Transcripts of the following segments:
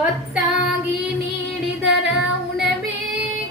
ಹೊತ್ತಾಗಿ ನೀಡಿದರ ಉಣಬೇ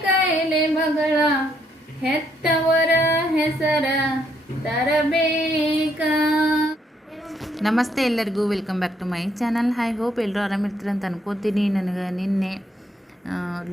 ಕಾಯಿಲೆ ಮಗಳ ಹೆತ್ತವರ ಹೆಸರ ತರಬೇಕ. ನಮಸ್ತೆ ಎಲ್ಲರಿಗೂ, welcome back to my channel. Hi hope ಎಲ್ಲರೂ ಆರಾಮಿರ್ತೀರ ಅಂತ ಅನ್ಕೋತೀನಿ. ನನಗೆ ನಿನ್ನೆ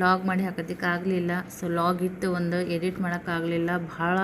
ಲಾಗ್ ಮಾಡಿ ಹಾಕೋದಕ್ಕೆ ಆಗಲಿಲ್ಲ ಸೊ ಲಾಗ್ ಇತ್ತು ಒಂದು ಎಡಿಟ್ ಮಾಡೋಕ್ಕಾಗಲಿಲ್ಲ. ಭಾಳ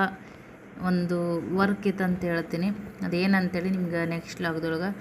ಒಂದು ವರ್ಕ್ ಇತ್ತು ಅಂತ ಹೇಳ್ತೀನಿ. ಅದೇನಂತೇಳಿ ನಿಮ್ಗೆ ನೆಕ್ಸ್ಟ್ ಲಾಗ್ದೊಳಗೆ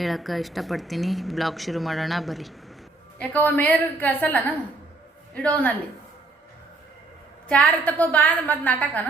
ಹೇಳೋಕ್ಕೆ ಇಷ್ಟಪಡ್ತೀನಿ. ಬ್ಲಾಗ್ ಶುರು ಮಾಡೋಣ ಬರ್ರಿ ಯಾಕವ ಮೇರ್ ಕಳ್ಸಲ್ಲನ? ಇಡೋನಲ್ಲಿ. ಚಾರ್ ತಪ್ಪ ಬಾ ಮತ್ತೆ ನಾಟಕನ?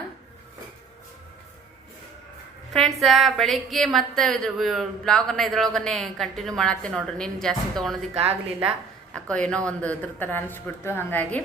ಫ್ರೆಂಡ್ಸ್ ಬೆಳಿಗ್ಗೆ ಮತ್ತೆ ಇದು ಬ್ಲಾಗನ್ನು ಇದ್ರೊಳಗನೆ ಕಂಟಿನ್ಯೂ ಮಾಡತ್ತೀನಿ ನೋಡ್ರಿ. ನೀನು ಜಾಸ್ತಿ ತೊಗೊಳೋದಕ್ಕೆ ಆಗಲಿಲ್ಲ ಅಕ್ಕ ಏನೋ ಒಂದು ಇದ್ರ ಥರ ಅನಿಸ್ಬಿಡ್ತು ಹಾಗಾಗಿ.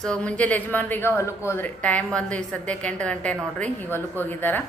ಸೊ ಮುಂಜಾನೆ ಯಜಮಾನ್ರಿಗೆ ಹೊಲಕ್ಕೆ ಹೋದ್ರಿ. ಟೈಮ್ ಬಂದು ಈ ಸದ್ಯಕ್ಕೆ ಎಂಟು ಗಂಟೆ ನೋಡ್ರಿ. ಈಗ ಹೊಲಕ್ಕೆ ಹೋಗಿದ್ದಾರೆ.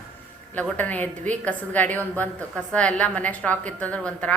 ಲಗೋಟನೆ ಎದ್ವಿ, ಕಸದ ಗಾಡಿ ಒಂದು ಬಂತು. ಕಸ ಎಲ್ಲ ಮನೆ ಸ್ಟಾಕ್ ಇತ್ತಂದ್ರೆ ಒಂಥರ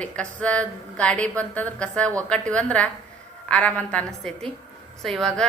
ರೀ ಕಸದ ಗಾಡಿ ಬಂತಂದ್ರೆ ಕಸ ಒಕ್ಕಟ್ಟಿವಿ ಅಂದ್ರೆ ಆರಾಮಂತ ಅನ್ನಿಸ್ತೈತಿ ಸೊ ಇವಾಗ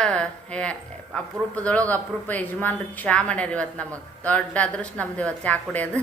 ಅಪರೂಪದೊಳಗೆ ಅಪರೂಪ ಯಜಮಾನ್ರು ಚಾ ಮಾಡ್ಯಾರ ಇವತ್ತು ನಮಗೆ. ದೊಡ್ಡ ಅದೃಷ್ಟ ನಮ್ದು ಇವತ್ತು ಚಾ ಕುಡಿಯೋದು.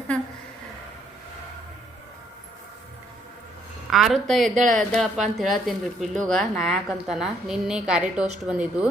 ಆರುತ್ತ ಎದ್ದೇಳ, ಎದ್ದೇಳಪ್ಪ ಅಂತ ಹೇಳತ್ತೀನಿ ರೀ ಪಿಲ್ಲುಗ ನಾ ಯಾಕಂತಾನ ನಿನ್ನೆ ಕಾರಿ ಟೋಸ್ಟ್ ಬಂದಿದ್ದು.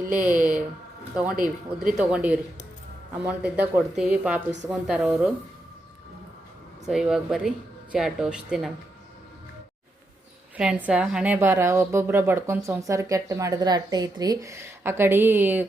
ಇಲ್ಲಿ ತೊಗೊಂಡೀವಿ, ಉದ್ರಿ ತೊಗೊಂಡೀವಿ ರೀ ಅಮೌಂಟ್ ಇದ್ದಾಗ ಕೊಡ್ತೀವಿ, ಪಾಪ ಇಸ್ಕೊತಾರೆ ಅವರು. ಸೊ ಇವಾಗ ಬರ್ರಿ ಚಾಟ್ ಟೋಸ್ಟ್ ನಾವು ಫ್ರೆಂಡ್ಸ ಹಣೆ ಬಾರ ಒಬ್ಬೊಬ್ಬರ ಬಡ್ಕೊಂಡು ಸಂಸಾರ ಕೆಟ್ಟ ಮಾಡಿದ್ರೆ ಅಟ್ಟೆ ಐತ್ರಿ. ಆ ಕಡೆ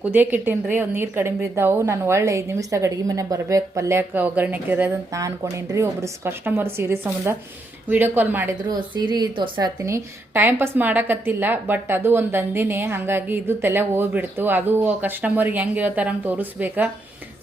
ಕುದಿಯಕ್ಕೆ ಒಂದು ನೀರು ಕಡಿಮೆ ಇದ್ದಾವು ನಾನು ಒಳ್ಳೆ ಐದು ನಿಮಿಷದಾಗ ಅಡುಗೆ ಮನೆ ಬರಬೇಕು ಪಲ್ಯಕ್ಕೆ ಒಗ್ಗರಣೆ ಕಿರೋದಂತ ನಾ ಅನ್ಕೊಂಡೀನಿ ರೀ ಒಬ್ಬರು ಕಸ್ಟಮರ್ ಸೀರೆ ಸಂಬಂಧ ವಿಡಿಯೋ ಕಾಲ್ ಮಾಡಿದ್ರು, ಸೀರೆ ತೋರ್ಸಾತೀನಿ ಟೈಮ್ ಪಾಸ್ ಮಾಡಕತ್ತಿಲ್ಲ ಬಟ್ ಅದು ಒಂದು ದಂದಿನೇ. ಹಾಗಾಗಿ ಇದು ತಲೆಗೆ ಹೋಗ್ಬಿಡ್ತು. ಅದು ಕಸ್ಟಮರ್ಗೆ ಹೆಂಗೆ ಹೇಳ್ತಾರೆ ಹಂಗೆ ತೋರಿಸ್ಬೇಕಾ.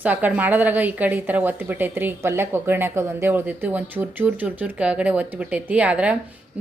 ಸೊ ಆ ಕಡೆ ಮಾಡೋದ್ರಾಗ ಈ ಕಡೆ ಈ ಥರ ಒತ್ತಿ ಬಿಟ್ಟೈತ್ರಿ. ಈಗ ಪಲ್ಯಕ್ಕೆ ಒಗ್ಗರಣೆ ಹಾಕೋದು ಒಂದೇ ಉಳ್ದಿತ್ತು. ಒಂದು ಚೂರು ಚೂರು ಚೂರು ಚೂರು ಕೆಳಗಡೆ ಒತ್ತಿ ಬಿಟ್ಟೈತಿ. ಆದ್ರೆ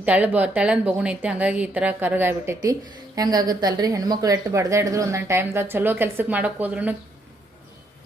ತೆಳ ಬ, ತೆಳನ್ ಬಗುಣೈತಿ. ಹಂಗಾಗಿ ಈ ಥರ ಕರಗಾಗ್ಬಿಟ್ಟೈತಿ. ಹೆಂಗಾಗುತ್ತಲ್ರಿ? ಹೆಣ್ಮಕ್ಳು ಎಷ್ಟು ಬಡ್ದಾಡಿದ್ರು ಒಂದೊಂದು ಟೈಮ್ದಾಗ ಚಲೋ ಕೆಲ್ಸಕ್ಕೆ ಮಾಡೋಕ್ಕೆ ಹೋದ್ರೂ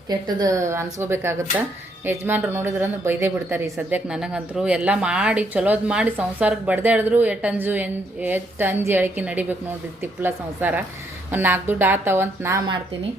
ಕೆಟ್ಟದ್ದು ಅನ್ಸ್ಕೋಬೇಕಾಗತ್ತೆ? ಯಜಮಾನ್ರು ನೋಡಿದ್ರಂದ್ರೆ ಬೈದೇ ಬಿಡ್ತಾರೆ ಈ ಸದ್ಯಕ್ಕೆ ನನಗಂತರೂ. ಎಲ್ಲ ಮಾಡಿ, ಚಲೋದು ಮಾಡಿ ಸಂಸಾರಕ್ಕೆ ಬಡ್ದೇ ಹಿಡಿದ್ರು ಎಷ್ಟು ಅಂಜು ಎನ್, ಎಷ್ಟು ಅಂಜಿ ನಡಿಬೇಕು ನೋಡ್ರಿ ತಿಪ್ಪಲ ಸಂಸಾರ. ಒಂದು ನಾಲ್ಕು ದುಡ್ಡು ಆತಾವಂತ ನಾ ಮಾಡ್ತೀನಿ.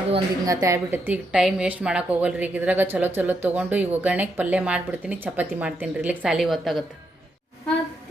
ಅದು ಒಂದು ಹಿಂಗತ್ತೆ ಆಗ್ಬಿಟ್ಟೈತಿ. ಈಗ ಟೈಮ್ ವೇಸ್ಟ್ ಮಾಡೋಕೆ ಹೋಗಲ್ರಿ. ಈಗ ಇದ್ರಾಗ ಚಲೋ ಚಲೋ ತೊಗೊಂಡು ಈಗ ಒಗ್ಗರಣೆಗೆ ಪಲ್ಯ ಮಾಡಿಬಿಡ್ತೀನಿ, ಚಪಾತಿ ಮಾಡ್ತೀನಿ ರೀ. ಇಲ್ಲಿಗೆ ಸಾಲಿ ಹೊತ್ತಾಗುತ್ತೆ. ಹತ್ತಿಯ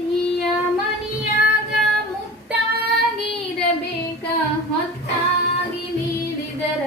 ಹೊತ್ತಾಗಿ ನೀಡಿದರ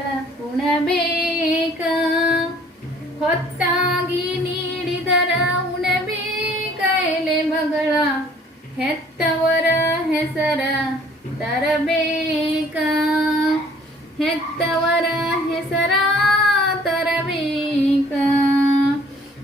ಉಣಬೇಕ. ಹೊತ್ತಾಗಿ ನೀಡಿದರ ಉಣಬೇಕ ಎಲೆ ಮಗಳ ಹೆತ್ತವರ ಹೆಸರ ತರಬೇಕ. ಹೆತ್ತವರ ಹೆಸರ ತರಬೇಕ.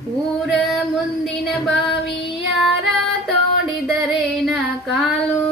ಊರ ಮುಂದಿನ ಬಾವಿಯಾರ ತೋಡಿದರೇನ ಕಾಲು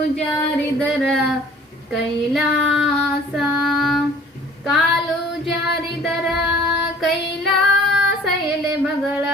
ಕೈಲಾಸ. ಕಾಲು ಜಾರಿದರ ಕೈಲಾಸ ಎಲೆ ಮಗಳ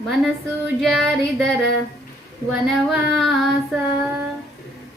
ಮನಸ್ಸು ಜಾರಿದರ ವನವಾಸ.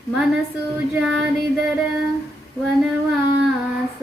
ಮನಸ್ಸು ಜಾರಿದರ ವನವಾಸ.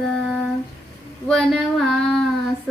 ವನವಾಸ.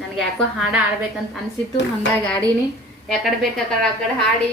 ನನಗೆ ಯಾಕೋ ಹಾಡು ಆಡ್ಬೇಕಂತ ಅನಿಸಿತ್ತು, ಹಂಗಾಗಿ ಆಡೀನಿ ಯಾಕಡೆ ಬೇಕು ಆ ಕಡೆ ಆ ಕಡೆ ಹಾಡಿ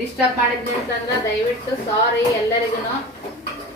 ಡಿಸ್ಟರ್ಬ್ ಮಾಡಿದ್ವಿ ಅಂತಂದ್ರೆ ದಯವಿಟ್ಟು ಸಾರಿ ಎಲ್ಲರಿಗೂ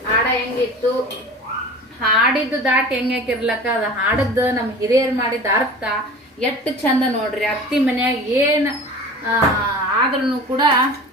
ಹಾಡ ಹೆಂಗಿತ್ತು? ಹಾಡಿದ್ದು ದಾಟಿ ಹೆಂಗ್ ಇರ್ಲಕ್ಕ ಅದು ಹಾಡದ್ದು ನಮ್ಮ ಹಿರಿಯರು ಮಾಡಿದ ಅರ್ಥ. ಎಷ್ಟು ಚಂದ ನೋಡ್ರಿ, ಅತ್ತಿ ಮನ್ಯಾಗ ಏನು ಆದ್ರೂ ಕೂಡ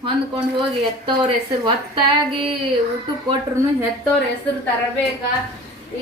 ಹೊಂದ್ಕೊಂಡು ಹೋಗಿ ಎತ್ತವ್ರ ಹೆಸರು ಹೊತ್ತಾಗಿ ಊಟ ಕೊಟ್ರು ಹೆತ್ತವ್ರ ಹೆಸರು ತರಬೇಕ.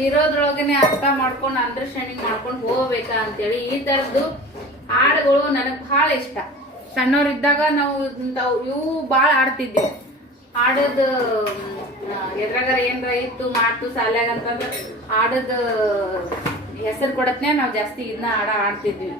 ಇರೋದ್ರೊಳಗನೆ ಅರ್ಥ ಮಾಡ್ಕೊಂಡು ಅಂಡರ್ಸ್ಟ್ಯಾಂಡಿಂಗ್ ಮಾಡ್ಕೊಂಡು ಹೋಗ್ಬೇಕಾ ಅಂತೇಳಿ ಈ ಥರದ್ದು ಹಾಡುಗಳು ನನಗೆ ಭಾಳ ಇಷ್ಟ. ಸಣ್ಣವ್ರಿದ್ದಾಗ ನಾವು ಇವು ಭಾಳ ಆಡ್ತಿದ್ವಿ. ಆಡೋದು ಎದ್ರಾಗಾರ ಏನರ ಇತ್ತು ಮಾಡ್ತು ಸಾಲ್ಯಾಗ ಅಂತಂದ್ರೆ ಆಡೋದು ಹೆಸರು ಕೊಡತ್ನೇ ನಾವು ಜಾಸ್ತಿ ಇದನ್ನ ಆಡ ಆಡ್ತಿದ್ವಿ.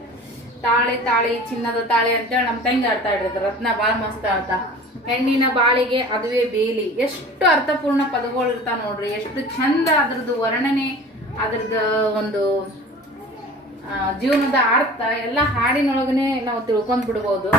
ತಾಳಿ ತಾಳಿ, ಚಿನ್ನದ ತಾಳಿ ಅಂತೇಳಿ ನಮ್ಮ ತಂಗಿ ಆಡ್ತಾ ಇಡ್ರಿ ರತ್ನ ಭಾಳ ಮಸ್ತ್ ಆಡ್ತಾ. ಹೆಣ್ಣಿನ ಬಾಳಿಗೆ ಅದುವೇ ಬೇಲಿ. ಎಷ್ಟು ಅರ್ಥಪೂರ್ಣ ಪದಗಳು ಇರ್ತಾವ ನೋಡ್ರಿ. ಎಷ್ಟು ಚಂದ ಅದ್ರದ್ದು ವರ್ಣನೆ, ಅದ್ರದ್ದು ಒಂದು ಜೀವನದ ಅರ್ಥ ಎಲ್ಲ ಹಾಡಿನೊಳಗನೆ ನಾವು ತಿಳ್ಕೊಂಡ್ ಬಿಡ್ಬೋದು.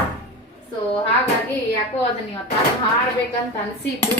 ಸೊ ಹಾಗಾಗಿ ಯಾಕೋ ಅದನ್ನ ಇವತ್ತು ಹಾಡ್ಬೇಕಂತ ಅನ್ಸಿತ್ತು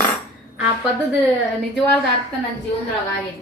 ಆ ಪದದ ನಿಜವಾದ ಅರ್ಥ ನನ್ನ ಜೀವನದೊಳಗೆ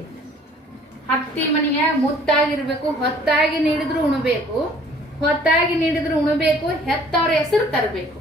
ಹತ್ತಿ ಮನೆಗೆ ಮುತ್ತಾಗಿರ್ಬೇಕು, ಹೊತ್ತಾಗಿ ನೀಡಿದ್ರು ಉಣಬೇಕು, ಹೊತ್ತಾಗಿ ನೀಡಿದ್ರು ಉಣಬೇಕು, ಹೆತ್ತವ್ರ ಹೆಸರು ತರಬೇಕು.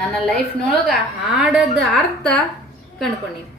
ನನ್ನ ಲೈಫ್ನೊಳಗ ಹಾಡದ ಅರ್ಥ ಕಂಡ್ಕೊಂಡಿನಿ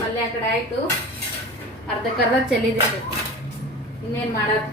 ಪಲ್ಯ ಕಡೆ ಆಯ್ತು. ಅರ್ಧಕ್ಕರ್ಧ ಚೆಲ್ಲಿದೆ ಇನ್ನೇನು ಮಾಡೋದು?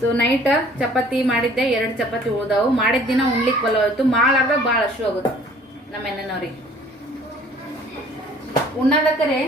ಸೊ ನೈಟ್ ಚಪಾತಿ ಮಾಡಿದ್ದೆ, ಎರಡು ಚಪಾತಿ ಉಳ್ದಾವು ಮಾಡಿದ ದಿನ ಉಣ್ಲಿಕ್ಕೆ ಬಲ ಹೋಯ್ತು ಮಾಡಾರ್ದ ಭಾಳ ಹಶು ಆಗುತ್ತೆ ನಮ್ಮ ಎಣ್ಣೆನವ್ರಿಗೆ ಉಣ್ಣದಕ್ಕರೆ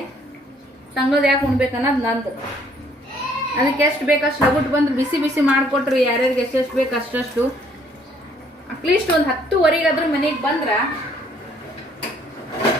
ತಂಗದ ಯಾಕೆ ಉಣ್ಬೇಕನ್ನೋದು ನಂದು. ಅದಕ್ಕೆ ಎಷ್ಟು ಬೇಕು ಅಷ್ಟು ಲಗುಟ್ ಬಂದ್ರೆ ಬಿಸಿ ಬಿಸಿ ಮಾಡಿಕೊಟ್ರು ಯಾರ್ಯಾರಿಗೆ ಎಷ್ಟೆಷ್ಟು ಬೇಕು ಅಷ್ಟಷ್ಟು. ಅಟ್ಲೀಸ್ಟ್ ಒಂದು ಹತ್ತುವರೆಗಾದ್ರೂ ಮನೆಗೆ ಬಂದ್ರೆ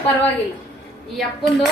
ಪರವಾಗಿಲ್ಲ. ಈ ಅಪ್ಪಂದು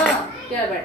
ಕೇಳಬೇಡ.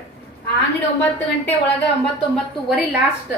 ಅಂಗಡಿ ಒಂಬತ್ತು ಗಂಟೆ ಒಳಗೆ ಒಂಬತ್ತು ಒಂಬತ್ತುವರೆ ಲಾಸ್ಟ್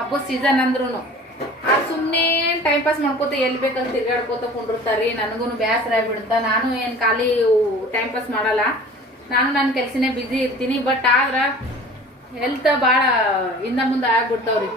ಹಬ್ಬದ ಸೀಸನ್ ಅಂದ್ರೂ ಆ ಸುಮ್ಮನೆ ಟೈಮ್ ಪಾಸ್ ಮಾಡ್ಕೋತ ಎಲ್ಲಿ ಬೇಕಂತ ತಿರ್ಗಾಡ್ಕೋತ ಕುಂಡಿರ್ತಾರ್ರಿ ನನಗೂ ಬೇಸರ ಆಗಿಬಿಡುತ್ತ. ನಾನು ಏನು ಖಾಲಿ ಟೈಮ್ ಪಾಸ್ ಮಾಡಲ್ಲ. ನಾನು ನನ್ನ ಕೆಲಸನೇ ಬ್ಯುಸಿ ಇರ್ತೀನಿ ಬಟ್ ಆದ್ರೆ ಹೆಲ್ತ್ ಭಾಳ ಹಿಂದೆ ಮುಂದೆ ಆಗ್ಬಿಡ್ತಾವ್ರಿ.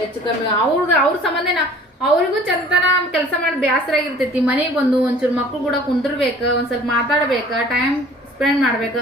ಹೆಚ್ಚು ಕಮ್ಮಿ. ಅವ್ರದ್ದು ಅವ್ರ ಸಂಬಂಧ ಅವ್ರಿಗೂ ಚಂದನ ಕೆಲಸ ಮಾಡಿ ಬೇಸರ ಆಗಿರ್ತೈತಿ. ಮನೆಗೆ ಬಂದು ಒಂಚೂರು ಮಕ್ಕಳು ಕೂಡ ಕುಂದಿರ್ಬೇಕು ಒಂದು ಸ್ವಲ್ಪ ಮಾತಾಡ್ಬೇಕು ಟೈಮ್ ಸ್ಪೆಂಡ್ ಮಾಡ್ಬೇಕು.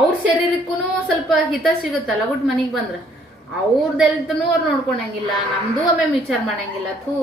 ಅವ್ರ ಶರೀರಕ್ಕೂ ಸ್ವಲ್ಪ ಹಿತ ಸಿಗುತ್ತಲ್ಲ ಗುಟ್ ಮನೆಗೆ ಬಂದ್ರೆ. ಅವ್ರದ್ದೆಲ್ತನೂ ಅವ್ರು ನೋಡ್ಕೊಳಂಗಿಲ್ಲ ನಮ್ದು ಒಮ್ಮೆ ವಿಚಾರ ಮಾಡಂಗಿಲ್ಲ, ಥೂ.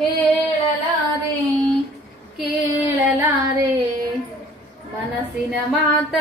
ಹೇಳಲಾರೆ ಕೇಳಲಾರೆ, ಮನಸ್ಸಿನ ಮಾತ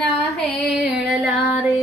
ನಾ ಹೇಳಲಾರೆ.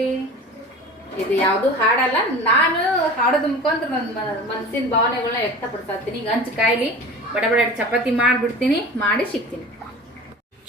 ಇದು ಯಾವುದು ಹಾಡಲ್ಲ, ನಾನು ಹಾಡೋದು ಮುಖಾಂತರ ನನ್ನ ಮನಸ್ಸಿನ ಭಾವನೆಗಳನ್ನ ವ್ಯಕ್ತಪಡ್ತಾ ಇರ್ತೀನಿ ಈಗ ಹಂಚು ಕಾಯ್ಲಿ ಬಡ ಬಡ ಚಪಾತಿ ಮಾಡಿಬಿಡ್ತೀನಿ, ಮಾಡಿ ಸಿಗ್ತೀನಿ.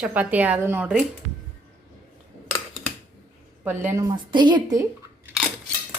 ಚಪಾತಿ ಅದು ನೋಡ್ರಿ. ಪಲ್ಯನೂ ಮಸ್ತ್ ಆಗೈತಿ.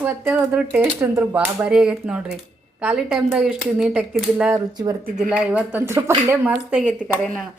ಮತ್ತೆ ಹೋದ್ರು ಟೇಸ್ಟ್ ಅಂದ್ರೆ ಬಾ ಭಾರಿ ಆಗೈತಿ ನೋಡ್ರಿ. ಖಾಲಿ ಟೈಮ್ದಾಗ ಇಷ್ಟು ನೀಟ್ ಹಾಕಿದ್ದಿಲ್ಲ, ರುಚಿ ಬರ್ತಿದ್ದಿಲ್ಲ, ಇವತ್ತಂತೂ ಪಲ್ಯ ಮಸ್ತ್ ಆಗೈತಿ ಕರೆ ನಾನು.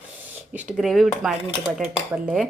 ಇಷ್ಟು ಗ್ರೇವಿ ಬಿಟ್ಟು ಮಾಡಿದ್ದು ಬಟಾಟೆ ಪಲ್ಯ.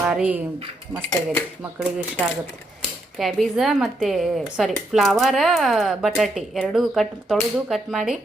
ಭಾರಿ ಮಸ್ತ್ ಆಗೈತಿ ಮಕ್ಕಳಿಗೆ ಇಷ್ಟ ಆಗುತ್ತೆ. ಕ್ಯಾಬೀಜ ಮತ್ತು ಸಾರಿ ಫ್ಲವರ ಬಟಾಟೆ, ಎರಡೂ ಕಟ್ ತೊಳೆದು ಕಟ್ ಮಾಡಿ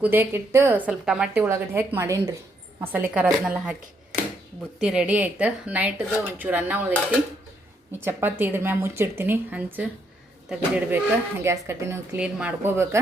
ಕುದಿಯೋಕ್ಕಿಟ್ಟು ಸ್ವಲ್ಪ ಟಮಾಟಿ ಉಳ್ಳಾಗಡ್ಡೆ ಹಾಕಿ ಮಾಡೀನಿ ರೀ ಮಸಾಲೆ ಖಾರ ಅದನ್ನೆಲ್ಲ ಹಾಕಿ. ಬುತ್ತಿ ರೆಡಿ ಆಯ್ತು. ನೈಟ್ದು ಒಂಚೂರು ಅನ್ನ ಉಳಿದೈತಿ. ಈ ಚಪಾತಿ ಇದ್ರ ಮ್ಯಾಲ ಮುಚ್ಚಿಡ್ತೀನಿ. ಹಂಚು ತೆಗೆದಿಡ್ಬೇಕು. ಗ್ಯಾಸ್ ಕಟ್ಟಿನ ಕ್ಲೀನ್ ಮಾಡ್ಕೋಬೇಕು.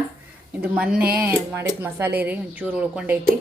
ಇದು ಮೊನ್ನೆ ಮಾಡಿದ ಮಸಾಲೆ ರೀ, ಒಂಚೂರು ಉಳ್ಕೊಂಡೈತಿ.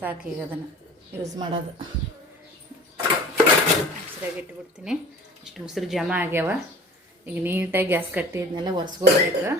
ಸಾಕು ಈಗ ಅದನ್ನು. ಯೂಸ್ ಮಾಡೋದು. ಹಸಿರಾಗಿ ಇಟ್ಬಿಡ್ತೀನಿ. ಇಷ್ಟು ಮೊಸರು ಜಮಾ ಆಗ್ಯಾವ. ಈಗ ನೀಟಾಗಿ ಗ್ಯಾಸ್ ಕಟ್ಟಿ ಇದನ್ನೆಲ್ಲ ಒರೆಸ್ಕೋಬೇಕು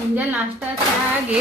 ಮುಂಜಾನೆ ನಾಷ್ಟ ಚೆನ್ನಾಗಿ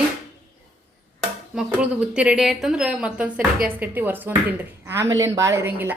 ಮಕ್ಕಳದು ಬುತ್ತಿ ರೆಡಿ ಆಯ್ತಂದ್ರೆ ಮತ್ತೊಂದು ಸರಿ ಗ್ಯಾಸ್ ಕಟ್ಟಿ ಒರೆಸ್ಕೊಂತೀನಿ ರೀ. ಆಮೇಲೆ ಏನು ಭಾಳ ಇರೋಂಗಿಲ್ಲ.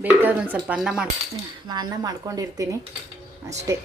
ಬೇಕಾದ್ರೆ ಒಂದು ಸ್ವಲ್ಪ ಅನ್ನ ಮಾಡಿ ಅನ್ನ ಮಾಡ್ಕೊಂಡಿರ್ತೀನಿ. ಅಷ್ಟೇ.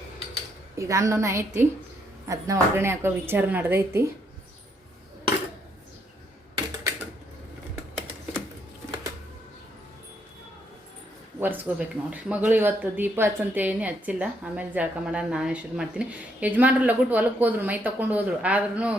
ಈಗ ಅನ್ನನ ಐತಿ. ಅದನ್ನ ಒಗ್ಗರಣೆ ಹಾಕೋ ವಿಚಾರ ನಡೆದೈತಿ. ಒರೆಸ್ಕೋಬೇಕು ನೋಡ್ರಿ ಮಗಳು ಇವತ್ತು ದೀಪ ಹಚ್ಚಂತ ಏನು ಹಚ್ಚಿಲ್ಲ ಆಮೇಲೆ ಜಳಕ ಮಾಡೋಣ ನಾನು ಶುರು ಮಾಡ್ತೀನಿ ಯಜಮಾನ್ರು ಲಗುಟ್ ಹೊಲಕ್ಕೆ ಹೋದ್ರು ಮೈ ತಕೊಂಡು ಹೋದ್ರು ಆದ್ರೂ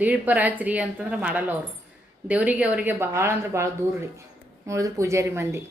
ದೀಪರ ಹಚ್ರಿ ಅಂತಂದ್ರೆ ಮಾಡಲ್ಲ ಅವರು ದೇವರಿಗೆ ಅವರಿಗೆ ಭಾಳ ಅಂದ್ರೆ ಭಾಳ ದೂರ ರೀ ನೋಡಿದ್ರೆ ಪೂಜಾರಿ ಮಂದಿ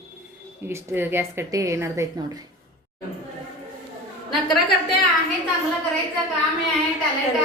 ಈಗ ಇಷ್ಟು ಗ್ಯಾಸ್ ಕಟ್ಟಿ ನಡೆದೈತಿ ನೋಡ್ರಿ नखरा करते आहे चांगलं करायचं काम आहे टॅलेंट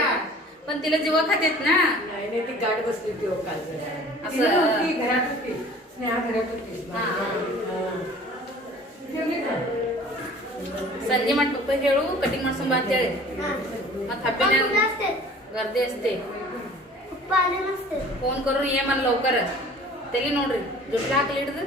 पण तिला जीवा खातेत ना नाही नाही ती गाठ बसली होती हो काल जरा. असं? ती नव्हती, घरात होती स्नेहा घरात होती हा. हा. ठेवली का? ಸಂಜೆ ಮಾಡಿ ಹೇಳು ಕಟಿಂಗ್ ಮಾಡ್ಸೊಂಬ ಅಂತೇಳಿ ಮತ್ತೆ ಹಬ್ಬಿನ ಗರ್ದಿ ಅಸ್ತಿ ಫೋನ್ ಕರು ಏಮನ್ ಲೌಕರ ತೆಲಿ ನೋಡ್ರಿ ದುಡ್ಡು ಹಾಕ್ಲಿ ಹಿಡ್ದು.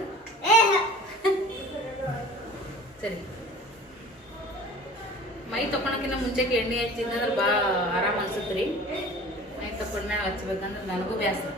ಸರಿ. ಮೈ ತಕೊಳಕಿನ್ನ ಮುಂಚೆಗೆ ಎಣ್ಣೆ ಹಚ್ಚಿದ್ರೆ ಬಾ ಆರಾಮ ಅನ್ಸುತ್ತೆ ರೀ ಮೈ ತಕೊಂಡ್ಮ್ಯಾಗ ಹಚ್ಬೇಕಂದ್ರೆ ನನಗೂ ಬ್ಯಾಸರ.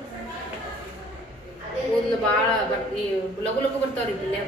ಕೂದಲು ಭಾಳ ಬರ್ ಈ ಲಗು ಲಗು ಬರ್ತಾವ್ರಿ ಬಿಲ್ಲೆ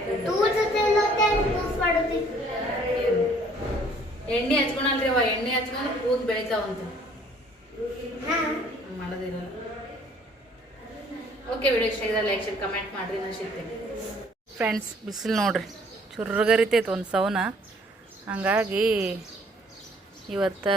ಎಣ್ಣೆ ಹಚ್ಕೊಳಲ್ರಿ ಅವ ಎಣ್ಣೆ ಹಚ್ಕೊಂಡ್ರೆ ಕೂದ್ ಬೆಳಿತಾವಂತ. ಮಾಡೋದಿರಲ್ಲ. ಓಕೆ ವಿಡಿಯೋ ಇಷ್ಟ ಆಗಿದ್ರೆ ಲೈಕ್ ಶೇರ್ ಕಮೆಂಟ್ ಮಾಡಿರಿ ನಾನು ಸಿಗ್ತೀನಿ ಫ್ರೆಂಡ್ಸ್ ಬಿಸಿಲು ನೋಡ್ರಿ. ಚುರ್ಗರಿತೈತೆ ಒಂದು ಸೌನ. ಹಂಗಾಗಿ ಇವತ್ತು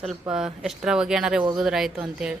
ಸ್ವಲ್ಪ ಎಕ್ಸ್ಟ್ರಾ ಒಗ್ಯಾಣರೆ ಹೋಗಿದ್ರಾಯ್ತು ಅಂತೇಳಿ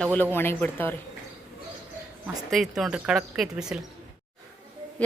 ಲಘು ಲಗು ಒಣಗಿ ಬಿಡ್ತಾವ್ರಿ. ಮಸ್ತ್ ಇತ್ತು ನೋಡ್ರಿ ಕಡಕ್ ಐತಿ ಬಿಸಿಲು.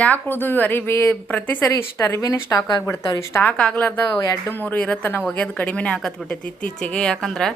ಯಾಕೆ ಉಳಿದು ಅರಿವಿ ಪ್ರತಿ ಸರಿ ಇಷ್ಟು, ಅರಿವಿನೇ ಸ್ಟಾಕ್ ಆಗಿಬಿಡ್ತಾವ್ರಿ. ಸ್ಟಾಕ್ ಆಗ್ಲಾರ್ದ ಎರಡು, ಮೂರು ಇರತ್ತನ ಒಗೆಯೋದು ಕಡಿಮೆನೇ ಹಾಕತ್ ಬಿಟ್ಟೈತಿ ಇತ್ತೀಚೆಗೆ. ಯಾಕಂದ್ರೆ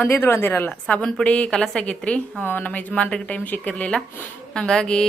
ಒಂದಿದ್ರು ಒಂದಿರಲ್ಲ. ಸಾಬೂನು ಪುಡಿ ಕಲಸಾಗಿತ್ತು ರೀ ನಮ್ಮ ಯಜಮಾನ್ರಿಗೆ ಟೈಮ್ ಸಿಕ್ಕಿರಲಿಲ್ಲ. ಹಾಗಾಗಿ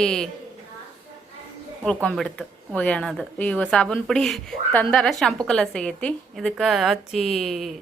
ಉಳ್ಕೊಂಬಿಡ್ತು ಒಗ್ಯಾಣದು. ಈಗ ಸಾಬೂನು ಪುಡಿ ತಂದಾರ, ಶಾಂಪು ಕಲಸಾಗೈತಿ ಇದಕ್ಕೆ ಹಚ್ಚಿ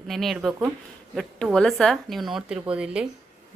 ನೆನೆ ಇಡಬೇಕು. ಎಷ್ಟು ಹೊಲಸ ನೀವು ನೋಡ್ತಿರ್ಬೋದು ಇಲ್ಲಿ.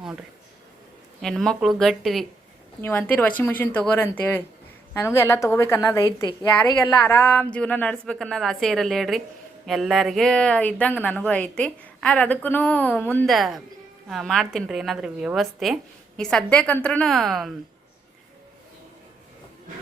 ನೋಡ್ರಿ. ಹೆಣ್ಮಕ್ಳು ಗಟ್ಟಿ ರೀ. ನೀವು ಅಂತೀರಿ ವಾಷಿಂಗ್ ಮಿಷಿನ್ ತೊಗೋರಿ ಅಂತೇಳಿ ನನಗೂ ಎಲ್ಲ ತೊಗೋಬೇಕು ಅನ್ನೋದು ಐತಿ. ಯಾರಿಗೆಲ್ಲ ಆರಾಮ್ ಜೀವನ ನಡೆಸ್ಬೇಕು ಅನ್ನೋದು ಆಸೆ ಇರಲ್ಲ ಹೇಳ್ರಿ. ಎಲ್ಲರಿಗೆ ಇದ್ದಂಗೆ ನನಗೂ ಐತಿ. ಆದ್ರೆ ಅದಕ್ಕೂ ಮುಂದೆ ಮಾಡ್ತೀನಿ ರೀ ಏನಾದರೂ ವ್ಯವಸ್ಥೆ. ಈ ಸದ್ಯಕ್ಕಂತ್ರೂ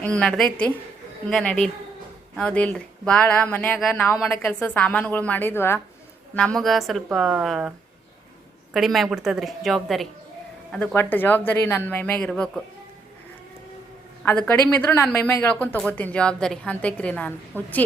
ಹಿಂಗೆ ನಡ್ದೈತಿ. ಹಿಂಗೆ ನಡೀಲಿ. ಹೌದಿಲ್ಲ ರೀ ಭಾಳ ಮನ್ಯಾಗ ನಾವು ಮಾಡೋ ಕೆಲಸ ಸಾಮಾನುಗಳು ಮಾಡಿದ್ವ. ನಮಗೆ ಸ್ವಲ್ಪ ಕಡಿಮೆ ಆಗ್ಬಿಡ್ತದೆ ರೀ ಜವಾಬ್ದಾರಿ. ಅದು ಕೊಟ್ಟ ಜವಾಬ್ದಾರಿ ನನ್ನ ಮೈ ಇರಬೇಕು. ಅದು ಕಡಿಮೆ ಇದ್ರೂ ನಾನು ಮೈ ಮ್ಯಾಗ ಹೇಳ್ಕೊಂಡು ತೊಗೋತೀನಿ ಜವಾಬ್ದಾರಿ. ಅಂತೈಕ್ರಿ ನಾನು. ಹುಚ್ಚಿ.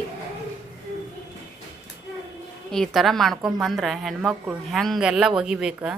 ಈ ಥರ ಮಾಡ್ಕೊಂಬಂದ್ರೆ ಹೆಣ್ಮಕ್ಳು ಹೆಂಗೆಲ್ಲ ಒಗಿಬೇಕು?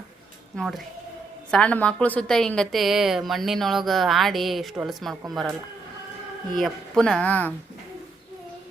ನೋಡ್ರಿ. ಸಣ್ಣ ಮಕ್ಕಳು ಸುತ್ತ ಹಿಂಗತ್ತೆ ಮಣ್ಣಿನೊಳಗೆ ಆಡಿ ಇಷ್ಟು ಹೊಲಸು ಮಾಡ್ಕೊಂಬರಲ್ಲ ಈ ಅಪ್ಪನ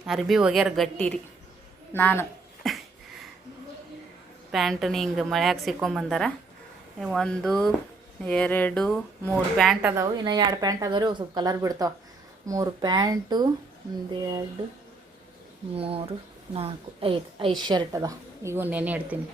ಅರ್ಬಿ ಒಗ್ಯಾರ ಗಟ್ಟಿ ರೀ ನಾನು. ಪ್ಯಾಂಟನ್ನ ಹಿಂಗೆ ಮಳೆಯಾಗ ಸಿಕ್ಕೊಂಬಂದಾರ ಒಂದು ಎರಡು, ಮೂರು ಪ್ಯಾಂಟ್ ಅದಾವು. ಇನ್ನು ಎರಡು ಪ್ಯಾಂಟ್ ಅದಾವ್ರಿ ಸ್ವಲ್ಪ ಕಲರ್ ಬಿಡ್ತಾವೆ. ಮೂರು ಪ್ಯಾಂಟು ಒಂದೆರಡು ಮೂರು, ನಾಲ್ಕು, ಐದು ಐದು ಶರ್ಟ್ ಅದ ಈಗ ನೆನೆ ಇಡ್ತೀನಿ.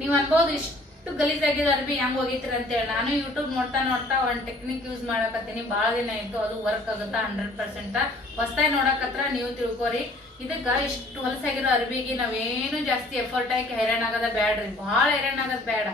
ನೀವು ಅನ್ಬೋದು ಇಷ್ಟು ಗಲೀಜಾಗಿದ ಅರ್ಬಿ ಹೆಂಗೆ ಹೋಗಿತ್ರಿ ಅಂತೇಳಿ. ನಾನು ಯೂಟ್ಯೂಬ್ ನೋಡ್ತಾ ನೋಡ್ತಾ ಒಂದು ಟೆಕ್ನಿಕ್ ಯೂಸ್ ಮಾಡಕತ್ತೀನಿ. ಭಾಳ ದಿನ ಆಯಿತು, ಅದು ವರ್ಕ್ ಆಗುತ್ತಾ ಹಂಡ್ರೆಡ್ ಪರ್ಸೆಂಟ ಹೊಸ್ದಾಗಿ ನೋಡಕತ್ರ ನೀವು ತಿಳ್ಕೊರಿ. ಇದಕ್ಕೆ ಇಷ್ಟು ಹೊಲಸಾಗಿರೋ ಅರ್ಬಿಗೆ ನಾವೇನು ಜಾಸ್ತಿ ಎಫರ್ಟ್ ಹಾಕಿ ಹೈರಾಣ ಆಗೋದ ಬ್ಯಾಡ್ರಿ. ಭಾಳ ಹೈರಾಣ ಆಗೋದು ಬೇಡ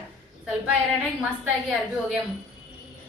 ಸ್ವಲ್ಪ ಹೈರಾಣಾಗಿ ಮಸ್ತಾಗಿ ಅರ್ಬಿ ಹೋಗ್ಯ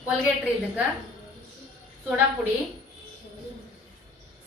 ಕೊಲ್ಗೆಟ್ರಿ ಇದಕ್ಕೆ ಸೋಡಾ ಪುಡಿ.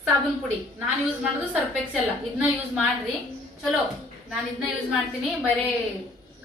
ಸಾಬೂನ್ ಪುಡಿ. ನಾನು ಯೂಸ್ ಮಾಡೋದು ಸರ್ಪೆಕ್ಸ್ ಎಲ್ಲ ಇದನ್ನ ಯೂಸ್ ಮಾಡ್ರಿ. ಚಲೋ. ನಾನು ಇದನ್ನ ಯೂಸ್ ಮಾಡ್ತೀನಿ, ಬರೇ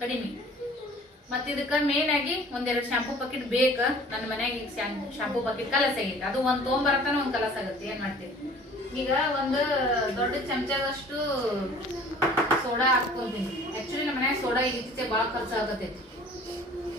ಕಡಿಮೆ. ಮತ್ತೆ ಇದಕ್ಕೆ ಮೇನ್ ಆಗಿ ಒಂದೆರಡು ಶಾಂಪೂ ಪಾಕೆಟ್ ಬೇಕು. ನನ್ನ ಮನ್ಯಾಗ ಈಗ ಶಾಂಪೂ ಪಾಕೆಟ್ ಕಲಸ ಆಗೈತೆ. ಅದು ಒಂದು ತೊಗೊಂಬರತ್ತಾನೆ ಒಂದು ಕಲಸ ಆಗುತ್ತೆ. ಏನು ಮಾಡ್ತೀವಿ ಈಗ ಒಂದು ದೊಡ್ಡ ಚಮಚದಷ್ಟು ಸೋಡಾ ಹಾಕ್ಕೊಂತೀನಿ. ಆ್ಯಕ್ಚುಲಿ ನಮ್ಮ ಮನೆಯಾಗ ಸೋಡಾ ಈಗ ಇತ್ತೀಚೆಗೆ ಭಾಳ ಖರ್ಚು ಆಗತೈತಿ.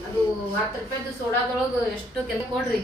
ಅದು ಹತ್ತು ರೂಪಾಯ್ದು ಸೋಡಾದೊಳಗೆ ಎಷ್ಟು ಕೆಲ ಕೊಡ್ರಿ.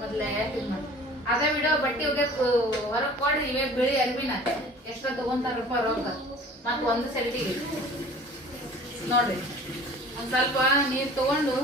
ಮೊದ್ಲೇ ಅದ ಬಿಡೋ ಬಟ್ಟಿ ಒಗ್ಯಕ್ ಹೊರಗ್ ಕೊಡ್ರಿ, ಇವೇ ಬಿಳಿ ಅರ್ಬಿನ ಎಷ್ಟ ತಗೊಂತಾರ ರೂಪಾಯಿ ರೊಕ್ಕ. ಮತ್ ಒಂದು ಸೆಲ್ಟಿಗೆ ನೋಡ್ರಿ. ಒಂದ್ ಸ್ವಲ್ಪ ನೀರ್ ತಗೊಂಡು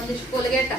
ಒಂದಿಷ್ಟು ಕೋಲ್ಗೆಟ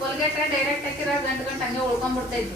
ಕೋಲ್ಗೆಟ ಡೈರೆಕ್ಟ್ ಹಾಕಿರ ಗಂಟು ಗಂಟು ಹಂಗೆ ಉಳ್ಕೊಂಡ್ಬಿಡ್ತೈತಿ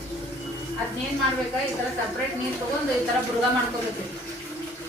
ಅದ್ನೇನ್ ಮಾಡ್ಬೇಕ? ಈ ತರ ಸಪ್ರೇಟ್ ನೀರ್ ತಗೊಂಡು ಈ ತರ ಬುರ್ಗ ಮಾಡ್ಕೋಬೇಕು.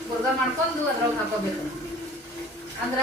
ಬುರ್ಗ ಮಾಡ್ಕೊಂಡು ಅದ್ರೊಳಗೆ ಹಾಕೋಬೇಕು. ಅಂದ್ರ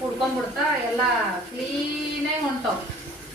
ಕುಡ್ಕೊಂಡ್ಬಿಡ್ತಾ ಎಲ್ಲ ಕ್ಲೀನಾಗಿ ಹೊಂಟಾವ್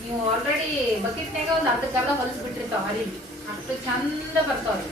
ನೀವು ಆಲ್ರೆಡಿ ಬಕೆಟ್ನಾಗ ಒಂದು ಅರ್ಧಕ್ಕರ್ಧ ಹೊಲಸು ಬಿಟ್ಟಿರ್ತಾವ ಅರಿವಿ ಅಷ್ಟು ಚಂದ ಬರ್ತಾವ್ರಿ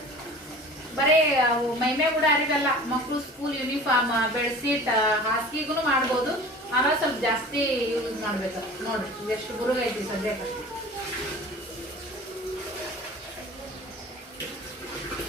ಬರೀ ಅವು ಮೈಮೆ ಕೂಡ ಅರಿವಲ್ಲ. ಮಕ್ಕಳು ಸ್ಕೂಲ್ ಯೂನಿಫಾರ್ಮ್ ಬೆಡ್ಶೀಟ್ ಹಾಸಿಗೆಗೂ ಮಾಡ್ಬೋದು. ಆಮೇಲೆ ಸ್ವಲ್ಪ ಜಾಸ್ತಿ ಯೂಸ್ ಮಾಡ್ಬೇಕು. ನೋಡ್ರಿ ಎಷ್ಟು ಗುರುಗೈತಿ ಸದ್ಯಕ್ಕೆ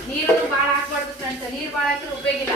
ನೀರು ಭಾಳ ಹಾಕ್ಬಾರ್ದು ಫ್ರೆಂಡ್ಸ್ ನೀರು ಭಾಳ ಹಾಕಿದ್ರೆ ಉಪಯೋಗ ಇಲ್ಲ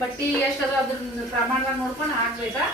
ಬಟ್ಟಿ ಎಷ್ಟದ ಅದ್ರ ಪ್ರಮಾಣದಾಗ ನೋಡ್ಕೊಂಡು ಹಾಕ್ಬೇಕಾ?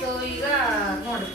ಸೊ ಈಗ ನೋಡ್ರಿ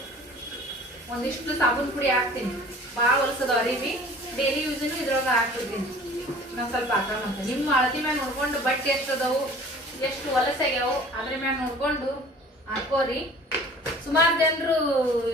ಒಂದಿಷ್ಟು ಸಾಬೂನ್ ಪುಡಿ ಹಾಕ್ತೀನಿ. ಭಾಳ ಹೊಲಸದ ಅರಿವಿ. ಡೈಲಿ ಯೂಸನ್ನು ಇದ್ರೊಳಗೆ ಹಾಕ್ಬಿಡ್ತೀನಿ. ನಾವು ಸ್ವಲ್ಪ ಹಾಕೋಣಂತ ನಿಮ್ಮ ಅಳತಿ ಮ್ಯಾಲೆ ನೋಡ್ಕೊಂಡು ಬಟ್ಟೆ ಎಷ್ಟದವು, ಎಷ್ಟು ಹೊಲಸಾಗ್ಯಾವು ಅದ್ರ ಮ್ಯಾಲೆ ನೋಡ್ಕೊಂಡು ಹಾಕೋರಿ. ಸುಮಾರು ಜನರು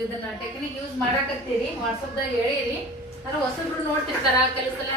ಇದನ್ನ ಟೆಕ್ನಿಕ್ ಯೂಸ್ ಮಾಡಾಕತ್ತೀರಿ. ವಾಟ್ಸಪ್ದಾಗ ಹೇಳಿರಿ. ಅದ್ರ ಹೊಸಬ್ರು ನೋಡ್ತಿರ್ತಾರ ಕೆಲವು ಸಲ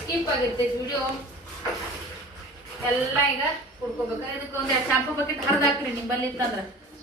ಸ್ಕಿಪ್ ಆಗಿರ್ತೈತಿ ವಿಡಿಯೋ ಎಲ್ಲ ಈಗ ಕುಡ್ಕೋಬೇಕು. ಇದಕ್ಕೆ ಒಂದು ಶಾಂಪೂ ಬಕೆಟ್ ಹರಿದು ಹಾಕ್ರಿ ನಿಮ್ಮಲ್ಲಿ ಇತ್ತಂದ್ರೆ.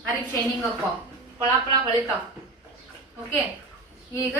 ಅರಿ ಶೈನಿಂಗ್ ಹಾಕೋ ಪಳ ಪಳ ಹೊಳಿತಾವ. ಓಕೆ ಈಗ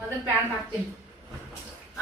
ಮೊದಲು ಪ್ಯಾಂಟ್ ಹಾಕ್ತೀನಿ.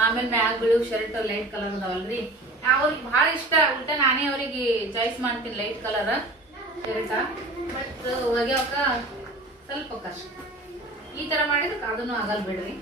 ಆಮೇಲೆ ಮ್ಯಾಗ ಬಿಳು ಶರ್ಟ್ ಲೈಟ್ ಕಲರ್ ಅದಾವಲ್ರಿ. ಅವ್ರಿಗೆ ಭಾಳ ಇಷ್ಟ. ಉಲ್ಟ ನಾನೇ ಅವ್ರಿಗೆ ಚಾಯ್ಸ್ ಮಾಡ್ತೀನಿ ಲೈಟ್ ಕಲರ್ ಶರ್ಟ ಬಟ್ ಒಗ್ಯಾವಕ ಸ್ವಲ್ಪ ಕಷ್ಟ. ಈ ಥರ ಮಾಡಿದ್ರೆ ಅದನ್ನು ಆಗಲ್ಲ ಬಿಡ್ರಿ.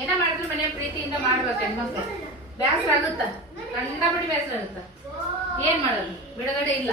ಏನೇ ಮಾಡಿದ್ರು ಮನೆ ಪ್ರೀತಿಯಿಂದ ಮಾಡ್ಬೇಕು ಹೆಣ್ಮಕ್ಳು. ಬೇಸರ ಆಗುತ್ತ? ಕಂಡಪಟ್ಟಿ ಬೇಸರ ಆಗುತ್ತ? ಏನ್ ಮಾಡೋದು ಬಿಡುಗಡೆ ಇಲ್ಲ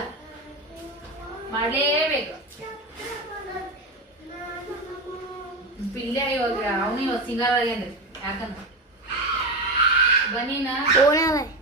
ಮಾಡ್ಲೇಬೇಕು ಪಿಲ್ಯ ಇವಾಗ ಅವನು ಇವಾಗ ಸಿಂಗಾರ ಆಗ್ಯಾನ್ರಿ ಯಾಕಂದ್ರ ಬನೀನ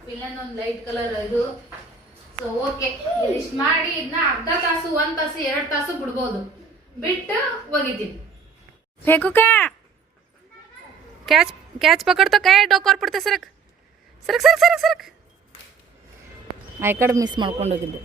ಪಿಲ್ಲನ್ ಒಂದ್ ಲೈಟ್ ಕಲರ್ ಇದು ಸೊ ಓಕೆ ಇದಿಷ್ಟು ಮಾಡಿ ಇದನ್ನ ಅರ್ಧ ತಾಸು ಒಂದ್ ತಾಸು ಎರಡ್ ತಾಸು ಬಿಡ್ಬೋದು ಬಿಟ್ಟು ಒಗಿತೀನಿ फेंकू का कैच कैच पकड़तो काय डोकर पडते सरक सरक सरक सरक सरक ಆ ಕಡೆ ಮಿಸ್ ಮಾಡ್ಕೊಂಡು ಹೋಗಿದ್ದೆ.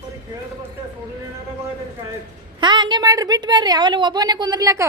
ಹಾ, ಹಂಗೆ ಮಾಡ್ರಿ ಬಿಟ್ಟು ಬರ್ರಿ. ಅವಲ್ಲ ಒಬ್ಬನೇ ಕುಂದ್ರಲಕ್ಕ.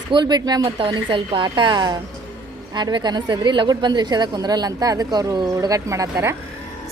ಸ್ಕೂಲ್ ಬಿಟ್ಟ ಮ್ಯಾಮ್ ಮತ್ತು ಅವನಿಗೆ ಸ್ವಲ್ಪ ಆಟ ಆಡ್ಬೇಕು ಅನಿಸ್ತದ್ರಿ. ಲಗುಟ್ ಬಂದು ರಿಕ್ಷಾದಾಗ ಕುಂದ್ರಲ್ಲ ಅಂತ. ಅದಕ್ಕೆ ಅವರು ಹುಡುಗಾಟ ಮಾಡತ್ತಾರ.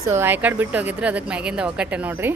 ಸೊ ಆ ಕಡೆ ಬಿಟ್ಟು ಹೋಗಿದ್ರು. ಅದಕ್ಕೆ ಮ್ಯಾಗಿಂದ ಒಕ್ಕಟ್ಟೆ ನೋಡ್ರಿ.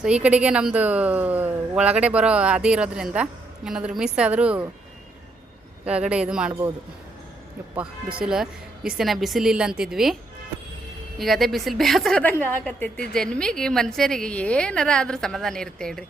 ಸೊ ಈ ಕಡೆಗೆ ನಮ್ಮದು ಒಳಗಡೆ ಬರೋ ಹಾದಿ ಇರೋದ್ರಿಂದ ಏನಾದರೂ ಮಿಸ್ ಆದರೂ ಒಳಗಡೆ ಇದು ಮಾಡ್ಬೋದು. ಯಪ್ಪ, ಬಿಸಿಲು. ಇಷ್ಟು ದಿನ ಬಿಸಿಲಿಲ್ಲ ಅಂತಿದ್ವಿ ಈಗ ಅದೇ ಬಿಸಿಲು ಬೇಸರದಂಗೆ ಆಗತ್ತೈತಿ. ಜನ್ಮಿಗೆ, ಮನುಷ್ಯರಿಗೆ ಏನಾರ ಆದರೂ ಸಮಾಧಾನ ಇರುತ್ತೆ ಹೇಳ್ರಿ.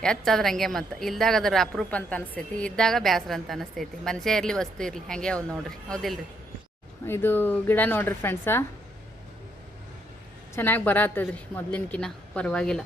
ಹೆಚ್ಚಾದ್ರೆ ಹಂಗೆ ಮತ್ತು. ಇಲ್ದಾಗ ಅದ್ರ ಅಪರೂಪ ಅಂತ ಅನಿಸ್ತೈತಿ. ಇದ್ದಾಗ ಬೇಸರ ಅಂತ ಅನಿಸ್ತೈತಿ. ಮನುಷ್ಯ ಇರಲಿ, ವಸ್ತು ಇರಲಿ. ಹಂಗೆ ಅವು ನೋಡ್ರಿ. ಹೌದಿಲ್ರಿ? ಇದು ಗಿಡ ನೋಡ್ರಿ ಫ್ರೆಂಡ್ಸ ಚೆನ್ನಾಗಿ ಬರತ್ತದ್ರಿ ಮೊದ್ಲಿನ್ಕಿನ ಪರವಾಗಿಲ್ಲ.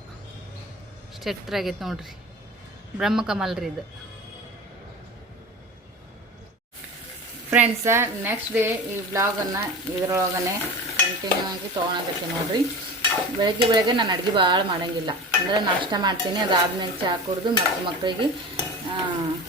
ಇಷ್ಟೆತ್ತರಾಗೈತೆ ನೋಡ್ರಿ. ಬ್ರಹ್ಮಕಮಲ್ ರೀ ಇದು. ಫ್ರೆಂಡ್ಸ ನೆಕ್ಸ್ಟ್ ಡೇ ಈ ಬ್ಲಾಗನ್ನು ಇದರೊಳಗನೆ ಕಂಟಿನ್ಯೂ ಆಗಿ ತೊಗೊಳಕತ್ತೀನಿ ನೋಡಿರಿ. ಬೆಳಗ್ಗೆ ಬೆಳಗ್ಗೆ ನಾನು ಅಡುಗೆ ಭಾಳ ಮಾಡೋಂಗಿಲ್ಲ. ಅಂದರೆ ನಾಷ್ಟ ಮಾಡ್ತೀನಿ, ಅದಾದ್ಮೇಲೆ ಚಹಾ ಕುಡಿದು ಮತ್ತು ಮಕ್ಕಳಿಗೆ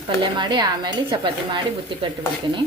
ಪಲ್ಯ ಮಾಡಿ, ಆಮೇಲೆ ಚಪಾತಿ ಮಾಡಿ ಬುತ್ತಿ ಕಟ್ಟಿಬಿಡ್ತೀನಿ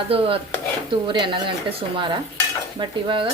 ಅದು ಹತ್ತೂವರೆ, ಹನ್ನೊಂದು ಗಂಟೆ ಸುಮಾರು. ಬಟ್ ಇವಾಗ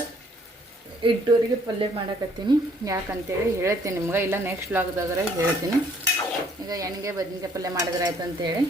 ಇಟ್ಟೂರಿಗೆ ಪಲ್ಯ ಮಾಡಕತ್ತೀನಿ. ಯಾಕಂತೇಳಿ ಹೇಳ್ತೀನಿ ನಿಮ್ಗೆ. ಇಲ್ಲ ನೆಕ್ಸ್ಟ್ ಬ್ಲಾಗ್ದಾಗ ಹೇಳ್ತೀನಿ. ಈಗ ಹೆಣ್ಗೆ, ಬದ್ನಿಕಾಯಿ ಪಲ್ಯ ಮಾಡಿದ್ರೆ ಆಯ್ತು ಅಂತೇಳಿ.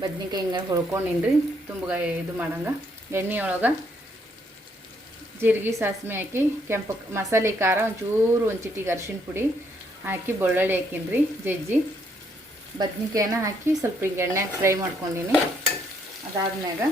ಬದ್ನಿಕಾಯಿ ಹಿಂಗೆ ಹೊಳ್ಕೊಂಡಿನ್ರಿ ತುಂಬಗಾಯಿ ಇದು ಮಾಡಂಗ. ಎಣ್ಣೆ ಒಳಗೆ ಜೀರಿಗೆ, ಸಾಸಿವೆ ಹಾಕಿ, ಕೆಂಪು ಮಸಾಲೆ, ಖಾರ ಒಂಚೂರು ಒಂದು ಚಿಟಿಗೆ ಅರ್ಶಿನ ಪುಡಿ ಹಾಕಿ ಬೆಳ್ಳುಳ್ಳಿ ಹಾಕಿನ್ರಿ, ಜಜ್ಜಿ. ಬದ್ನಿಕಾಯಿನ ಹಾಕಿ ಸ್ವಲ್ಪ ಹಿಂಗೆ ಎಣ್ಣೆಗೆ ಫ್ರೈ ಮಾಡ್ಕೊಂಡಿನಿ. ಅದಾದ್ಮ್ಯಾಗ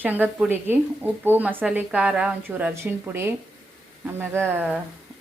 ಶೇಂಗದ ಪುಡಿಗೆ ಉಪ್ಪು, ಮಸಾಲೆ, ಖಾರ, ಒಂಚೂರು ಅರ್ಶಿನ ಪುಡಿ, ಆಮ್ಯಾಗ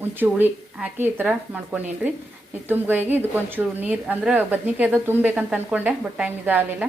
ಒಂಚು ಹುಳಿ ಹಾಕಿ ಈ ಥರ ಮಾಡ್ಕೊಂಡೀನಿ ಇದು ತುಂಬಗಾಯಿಗೆ ಇದಕ್ಕೊಂಚೂರು ನೀರು, ಅಂದ್ರೆ ಬದ್ನಿಕಾಯ್ದು ತುಂಬಬೇಕಂತ ಅಂದ್ಕೊಂಡೆ ಬಟ್ ಟೈಮ್ ಇದಾಗಲಿಲ್ಲ.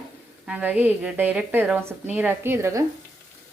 ಹಾಗಾಗಿ ಈಗ ಡೈರೆಕ್ಟ್ ಇದ್ರ ಒಂದು ಸ್ವಲ್ಪ ನೀರು ಹಾಕಿ ಇದ್ರಾಗ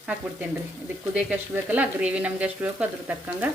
ಹಾಕ್ಬಿಡ್ತೀನಿ ರೀ ಇದಕ್ಕೆ ಕುದಿಯೋಕೆ ಎಷ್ಟು ಬೇಕಲ್ಲ ಗ್ರೇವಿ ನಮ್ಗೆ ಎಷ್ಟು ಬೇಕು ಅದ್ರ ತಕ್ಕಂಗೆ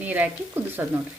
ನೀರು ಹಾಕಿ ಕುದಿಸೋದು ನೋಡಿರಿ.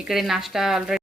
ಈ ಕಡೆ ನಾಷ್ಟ ಆಲ್ರೆಡಿ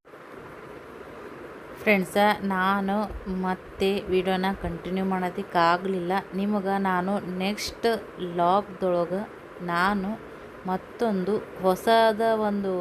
ಫ್ರೆಂಡ್ಸ ನಾನು ಮತ್ತೆ ವಿಡಿಯೋನ ಕಂಟಿನ್ಯೂ ಮಾಡೋದಕ್ಕಾಗಲಿಲ್ಲ. ನಿಮಗೆ ನಾನು ನೆಕ್ಸ್ಟ್ ಲಾಕ್ದೊಳಗೆ ನಾನು ಮತ್ತೊಂದು ಹೊಸದ ಒಂದು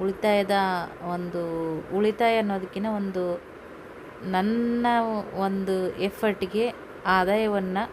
ಉಳಿತಾಯದ ಒಂದು ಉಳಿತಾಯ ಅನ್ನೋದಕ್ಕಿಂತ ಒಂದು ನನ್ನ ಒಂದು ಎಫರ್ಟ್ಗೆ ಆದಾಯವನ್ನು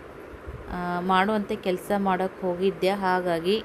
ಮಾಡುವಂತೆ ಕೆಲಸ ಮಾಡೋಕ್ಕೆ ಹೋಗಿದ್ದೆ ಹಾಗಾಗಿ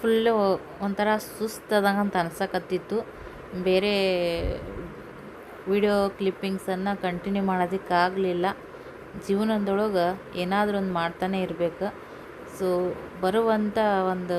ಫುಲ್ಲು ಒಂಥರ ಸುಸ್ತದಂಗೆ ಅಂತ ಅನ್ಸಕತ್ತಿತ್ತು. ಬೇರೆ ವಿಡಿಯೋ ಕ್ಲಿಪ್ಪಿಂಗ್ಸನ್ನು ಕಂಟಿನ್ಯೂ ಮಾಡೋದಕ್ಕಾಗಲಿಲ್ಲ. ಜೀವನದೊಳಗೆ ಏನಾದರೂ ಒಂದು ಮಾಡ್ತಾನೆ ಇರಬೇಕು. ಸೊ ಬರುವಂಥ ಒಂದು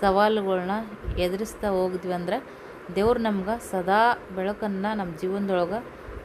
ಸವಾಲುಗಳ್ನ ಎದುರಿಸ್ತಾ ಹೋಗಿದ್ವಿ ಅಂದ್ರೆ ದೇವ್ರು ನಮ್ಗೆ ಸದಾ ಬೆಳಕನ್ನು ನಮ್ಮ ಜೀವನದೊಳಗೆ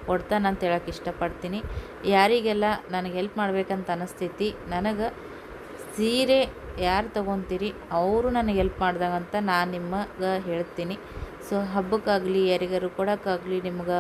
ಕೊಡ್ತಾನೆ ಅಂತ ಹೇಳಕ್ಕೆ ಇಷ್ಟಪಡ್ತೀನಿ. ಯಾರಿಗೆಲ್ಲ ನನಗೆ ಹೆಲ್ಪ್ ಮಾಡ್ಬೇಕಂತ ಅನಿಸ್ತೈತಿ, ನನಗೆ ಸೀರೆ ಯಾರು ತೊಗೊತೀರಿ, ಅವರು ನನಗೆ ಹೆಲ್ಪ್ ಮಾಡ್ದಂಗಂತ ನಾನು ನಿಮಗೆ ಹೇಳ್ತೀನಿ. ಸೊ ಹಬ್ಬಕ್ಕಾಗಲಿ, ಯಾರಿಗಾರು ಕೊಡೋಕ್ಕಾಗಲಿ ನಿಮ್ಗೆ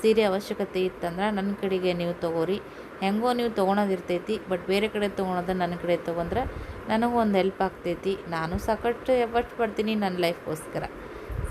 ಸೀರೆ ಅವಶ್ಯಕತೆ ಇತ್ತಂದ್ರೆ ನನ್ನ ಕಡೆಗೆ ನೀವು ತೊಗೋರಿ. ಹೆಂಗೋ ನೀವು ತೊಗೊಳೋದಿರ್ತೈತಿ ಬಟ್ ಬೇರೆ ಕಡೆ ತೊಗೊಳೋದು ನನ್ನ ಕಡೆ ತೊಗೊಂಡ್ರೆ ನನಗೂ ಒಂದು ಹೆಲ್ಪ್ ಆಗ್ತೈತಿ. ನಾನು ಸಾಕಷ್ಟು ಎಫರ್ಟ್ ಪಡ್ತೀನಿ ನನ್ನ ಲೈಫ್ಗೋಸ್ಕರ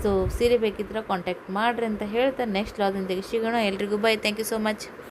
ಸೊ ಸೀರೆ ಬೇಕಿದ್ರೆ ಕಾಂಟ್ಯಾಕ್ಟ್ ಮಾಡಿರಿ ಅಂತ ಹೇಳ್ತಾ ನೆಕ್ಸ್ಟ್ ಲಾದಿಂದಾಗಿ ಸಿಗೋಣ ಎಲ್ರಿಗೂ. Bye thank you so much